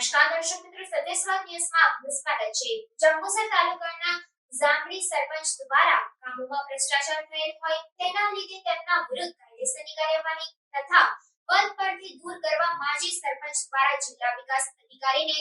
નમસ્કાર દર્શક મિત્રો સદેશવાદ ન્યૂઝમાં આપનું સ્વાગત છે. જંબુસર તાલુકાના જામડી સરપંચ દ્વારા કામોમાં ભ્રષ્ટાચાર થયેલ હોય તેના લીધે તેમના વિરુદ્ધ કાયદેસરની કાર્યવાહી તથા પદ પરથી દૂર કરવા માજી સરપંચ દ્વારા જિલ્લા વિકાસ અધિકારીને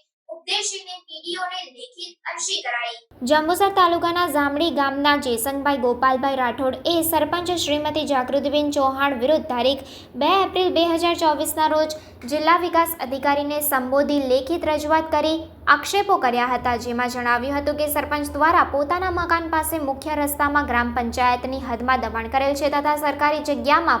ઉપદેશીને પીડીઓને લેખિત અરજી કરાઈ. જાંબુસર તાલુકાના જામડી ગામના જેસંગભાઈ ગોપાલભાઈ રાઠોડ એ સરપંચ શ્રીમતી જાગૃતિબેન ચૌહાણ વિરુદ્ધ તારીખ બે એપ્રિલ બે હજાર ચોવીસના રોજ જિલ્લા વિકાસ અધિકારીને સંબોધી લેખિત રજૂઆત કરી આક્ષેપો કર્યા હતા, જેમાં જણાવ્યું હતું કે સરપંચ દ્વારા પોતાના મકાન પાસે મુખ્ય રસ્તામાં ગ્રામ પંચાયતની હદમાં દબાણ કરેલ છે તથા સરકારી જગ્યામાં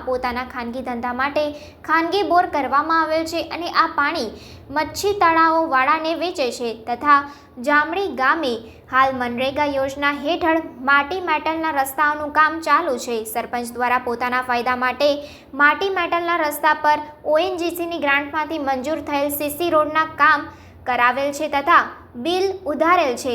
પોતાના ખાનગી ધંધા માટે ખાનગી બોર કરવામાં આવેલ છે અને આ પાણી મચ્છી તળાવોવાળાને વેચે છે તથા જામડી ગામે હાલ મનરેગા યોજના હેઠળ માટી મેટલના રસ્તાઓનું કામ ચાલુ છે. સરપંચ દ્વારા પોતાના ફાયદા માટે માટી મેટલના રસ્તા પર ઓએનજીસીની ગ્રાન્ટમાંથી મંજૂર થયેલ સીસી રોડના કામ કરાવેલ છે તથા બિલ ઉધારેલ છે.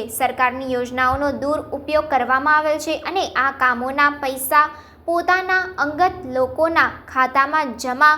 સરકારની યોજનાઓનો દૂર ઉપયોગ કરવામાં આવેલ છે અને આ કામોના પૈસા પોતાના અંગત લોકોના ખાતામાં જમા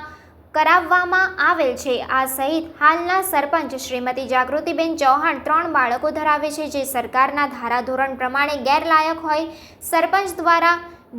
કરાવવામાં આવેલ છે. આ સહિત હાલના સરપંચ શ્રીમતી જાગૃતિબેન ચૌહાણ ત્રણ બાળકો ધરાવે છે જે સરકારના ધારાધોરણ પ્રમાણે ગેરલાયક હોય. સરપંચ દ્વારા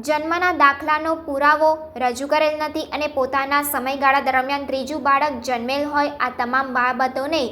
જન્મના દાખલાનો પુરાવો રજૂ કરેલ નથી અને પોતાના સમયગાળા દરમિયાન ત્રીજું બાળક જન્મેલ હોય. આ તમામ બાબતોને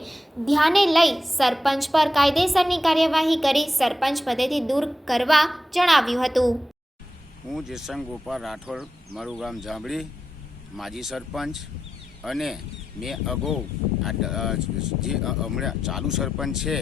ધ્યાને લઈ સરપંચ પર કાયદેસરની કાર્યવાહી કરી સરપંચ પદેથી દૂર કરવા જણાવ્યું હતું. હું જેસંગ ગોપાલ રાઠોડ, મારું ગામ જાંબડી. માજી સરપંચ અને મેં અગાઉ આ જે હમણાં ચાલુ સરપંચ છે,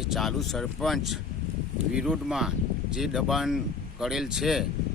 એ ચાલુ સરપંચ વિરુદ્ધમાં જે દબાણ કરેલ છે,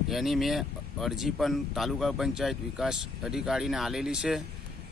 એની મેં અરજી પણ તાલુકા પંચાયત વિકાસ અધિકારીને આલેલી છે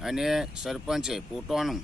અને સરપંચે પોતાનું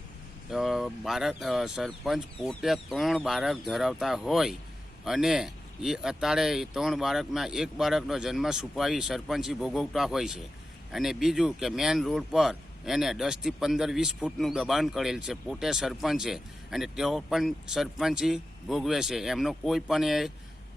બાળક સરપંચ પોતે ત્રણ બાળક ધરાવતા હોય અને એ અત્યારે ત્રણ બાળકના એક બાળકનો જન્મ છુપાવી સરપંચી ભોગવતા હોય છે. અને બીજું કે મેન રોડ પર એને દસથી પંદર, વીસ ફૂટનું દબાણ કરેલ છે. પોતે સરપંચ છે અને તેઓ પણ સરપંચી ભોગવે છે. એમનો કોઈ પણ એ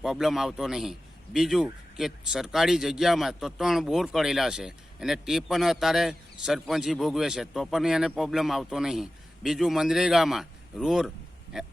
પ્રોબ્લેમ આવતો નહીં. બીજું કે સરકારી જગ્યામાં તો ત્રણ બોર કરેલા છે અને તે પણ અત્યારે સરપંચી ભોગવે છે. તો પણ એને પ્રોબ્લેમ આવતો નહીં. બીજું મનરેગામાં રોડ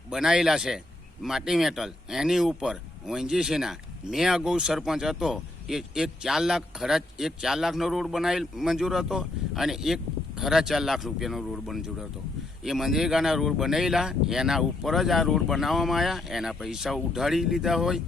બનાવેલા છે. માટી મેટલ. એની ઉપર ઓએનજીસીના મેં અગાઉ સરપંચ હતો. એક ચાર લાખ ખરા, એક ચાર લાખનો રોડ બનાવેલ મંજૂર હતો અને એક ખરા ચાર લાખ રૂપિયાનો રોડ મંજૂર હતો. એ મનરેગાના રોડ બનાવેલા, એના ઉપર જ આ રોડ બનાવવામાં આવ્યા, એના પૈસા ઉધારી લીધા હોય,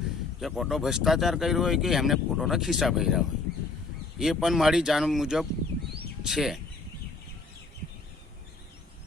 કે ખોટો ભ્રષ્ટાચાર કર્યો હોય, કે એમને ખોટોના ખિસ્સા ભર્યા હોય. એ પણ મારી જાણ મુજબ છે.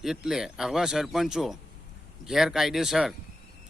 એટલે આવા સરપંચો ગેરકાયદેસર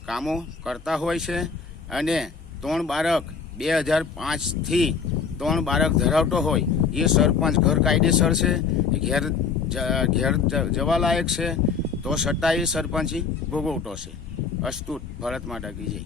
કામો કરતા હોય છે અને ત્રણ બાળક બે હજાર પાંચથી ત્રણ બાળક ધરાવતો હોય, એ સરપંચ ગેરકાયદેસર છે ઘેર ઘેર જવાલાયક છે, તો છતાં એ સરપંચી ભોગવતો છે. અસ્તુત ભારત માતા કી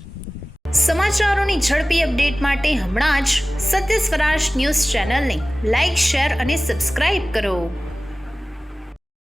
સમાચારોની ઝડપી અપડેટ માટે હમણાં જ સત્ય સ્વરાજ ન્યૂઝ ચેનલને લાઇક શેર અને સબસ્ક્રાઇબ કરો.